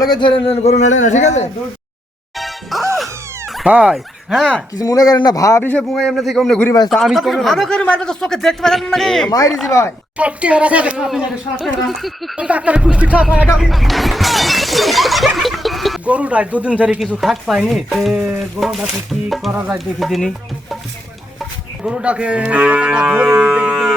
ধরে নেন গরু নাড়ে না ঠিক আছে? ভাই হ্যাঁ। কিছু মনে করেন না ভাবি সে পুঙ্গাই এমনি থেকে অমনি ঘুরি বাঁচতে আমি আপনি ভালো করে মারবে তো চোখে দেখতে পারেন না মাইরিছি ভাই। গরুটাই দুদিন ধরে কিছু খাট পাইনি সে গরুটাকে কি করা যায় দেখি দিনি। গরুটাকে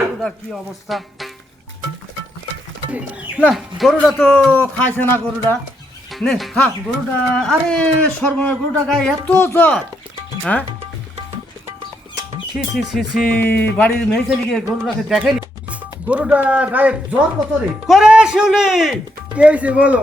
গরুটার কি অবস্থা? না গরুটা তো খাইছে না গরুটা। নে খা গরুটা। আরে সর্বনা গরুটা গায়ে এত জ্বর। হ্যাঁ? ছি ছি ছি ছি বাড়ির মেয়ে ছেলেকে গরুটাকে দেখেনি। গরুটা গায়ে জ্বর কত রে? করে শিউলি। কি হয়েছে বলো?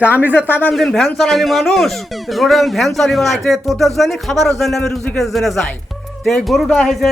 তা আমি যে তামান দিন ভ্যান চালানি মানুষ রোডে আমি ভ্যান চালি বেড়াইতে তোদের জন্য খাবারের জন্য আমি রুজিকের জন্য যাই। তো এই গরুটা হয়েছে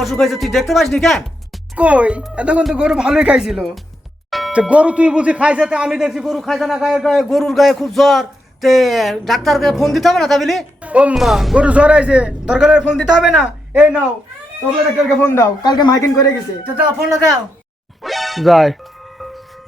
অসুখ হয়েছে তুই দেখতে পাসনি কেন? কই? এতক্ষণ তো গরু ভালোই খাইছিল। তো গরু তুই বুঝি খাইছে তো আমি দেখছি গরু খাইছে না গায়ে গায়ে গরুর গায়ে খুব জ্বর। তে ডাক্তারকে ফোন দিতে হবে না তা বলি? ও মা গরু জ্বর আইছে দরকার হলে ফোন দিতে হবে না। এই নাও তোমরা ডাক্তারকে ফোন দাও কালকে মাইকিং করে গেছে। তো দাও ফোনটা দাও যাই।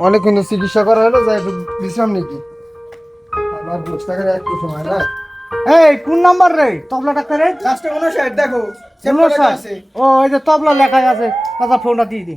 অনেক তো চিকিৎসা করা হলো যাই বিশ্রাম নাকি আমার বসে থাকার একটু সময় না এই কোন নাম্বার রে? তবলা ডাক্তারের? লাস্টে উনষাট দেখো উনষাট। ও এই যে তবলা লেখা আছে। দাদা ফোনটা দিয়ে দি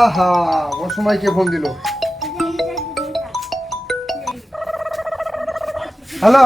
আহা ও সময় কে ফোন দিল? হ্যালো?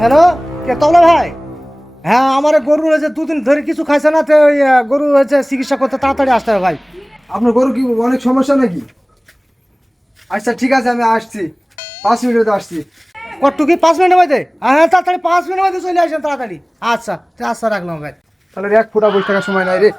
হ্যালো? কে তবলা ভাই? হ্যাঁ আমার গরু হয়েছে দুদিন ধরে কিছু খাইছে না তো ওই গরু হয়েছে চিকিৎসা করতে তাড়াতাড়ি আসতে হবে ভাই। আপনার গরু কি অনেক সমস্যা নাকি? আচ্ছা ঠিক আছে আমি আসছি। পাঁচ মিনিটে আসছি। কট্টু কি পাঁচ মিনিটের মধ্যে? হ্যাঁ হ্যাঁ, তাড়াতাড়ি পাঁচ মিনিটের মধ্যে চলে আসেন তাড়াতাড়ি। আচ্ছা আচ্ছা রাখলাম ভাই। তাহলে এক ফুটা বসে থাকার সময় নাই রে।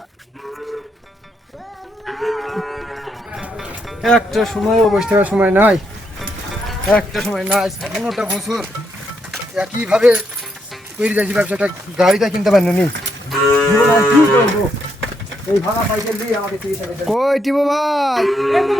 একটা সময়ও বসে থাকার সময় নাই। একটা সময় নাই পনেরোটা বছর। একইভাবে তৈরি যাচ্ছি ব্যবসাটা গাড়িটা কিনতে পারেন নি এই ভাড়া সাইকেল দিয়ে আমাকে কই টিপু ভাই?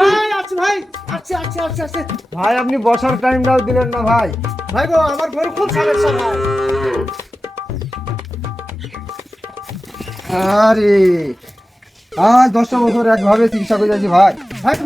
ভাই আচ্ছা ভাই আচ্ছা আচ্ছা আচ্ছা আচ্ছা ভাই আপনি বসার টাইমটাও দিলেন না ভাই। ভাই গো আমার গরু খুব সমস্যা ভাই। আরে আজ দশটা বছর একভাবে চিকিৎসা করে যাচ্ছি ভাই। ভাই কি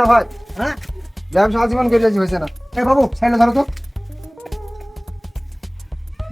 না ভাই। হ্যাঁ? ব্যবসা আজীবন করে যাচ্ছি হয়েছে না। এ বাবু সাইডে ধরো তো।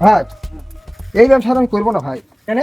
ভাই এই ব্যবসাটা আমি করব না ভাই। কেন?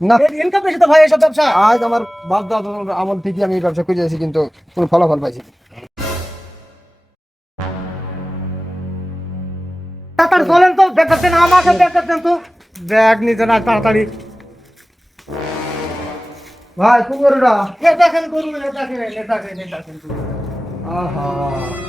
না। ইনকাম বেশি তো ভাই এসব ব্যবসা? আজ আমার বাপ দাদা আমল থেকে আমি এই ব্যবসা করে যাচ্ছি কিন্তু কোনো ফলাফল পাইছি না। তাড়াতাড়ি চলেন তো ব্যাগ দেন আমাকে ব্যাগ দেন তো। ব্যাগ নিতে না তাড়াতাড়ি। ভাই কোন গরুটা? এ দেখেন গরু এ দেখেন এ দেখেন এ দেখেন। আহা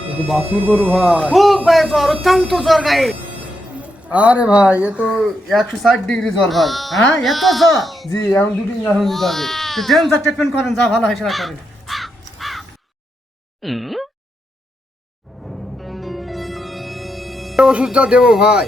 এ বাসুর গরু ভাই। খুব গায়ে জ্বর অত্যন্ত জ্বর গায়ে আরে ভাই এ তো একশো ষাট ডিগ্রি জ্বর ভাই। হ্যাঁ এত জ্বর? জি এখন দুটি ইঞ্জেকশন দিতে হবে। তো দেন যা ট্রিটমেন্ট করেন যা ভালো হয় সেটা করেন। ওষুধটা দেবো ভাই।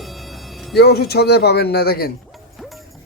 এই ওষুধ সব জায়গায় পাবেন না দেখেন।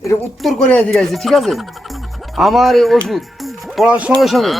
এটা উত্তর কোরিয়া থেকে ঠিক আছে? আমার এই ওষুধ পড়ার সঙ্গে সঙ্গে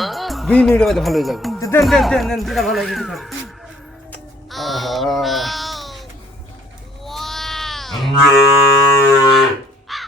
দুই মিনিটের মধ্যে ভালো হয়ে যাবে দেন দেন দেন দেন যেটা ভালো হয় করেন।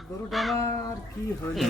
গরুটা আমার কি হয়েছে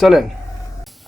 চলেন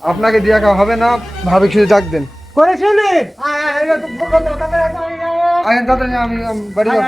আপনাকে দিয়া খাওয়া হবে না ভাবে কিছু ডাক দেন করে আমি বাড়ি যাব।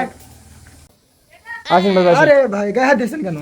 আসেন ভাই আরে ভাই গায়ে হাত দিয়েছেন কেন?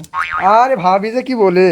আরে ভাবি যে কি বলে?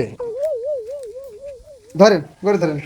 ধরেন করে ধরেন।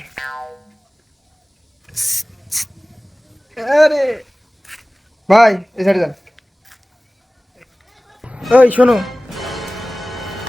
আরে। ভাই এই সাইডে যান। ওই শোনো।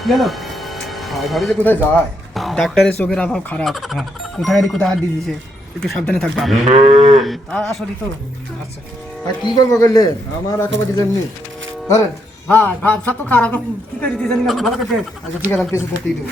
গেল ভাই ভাবি যে কোথায় যায়? ডাক্তারের চোখের অভাব খারাপ। কোথায় আর কোথায় হাত দিয়ে দিয়েছে? একটু সাবধানে থাকবা। আসলে তো আচ্ছা। আর কি করব করলে আমার আঁকাবা কি যেমনি ধরেন। ভাই ভাবসা তো খারাপ। কি করে দিতে না ভালো করে আচ্ছা ঠিক আছে আমি পেছন ধরতেই দেবো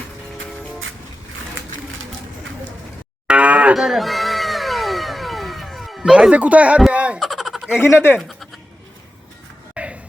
ভাই যে কোথায় হাত দেয়? এখানে দেন।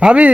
ভাবি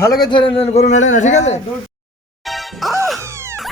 ভালো করে ধরে নেন গরু নেড়ে না ঠিক আছে?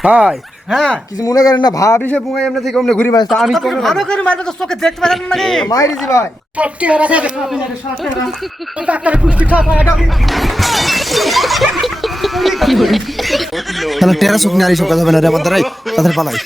ভাই। হ্যাঁ কিছু মনে করেন না ভাবি সে পুঙ্গাই এমনি থেকে অমনি ঘুরি বাঁচতে আমি কোন ভালো করে মারবে তো চোখে দেখতে পারেন না রে মাইরিছি ভাই। তাহলে টেরা শুকনি আর এইসব কথা হবে না রে আমার দ্বারাই তাদের পালাই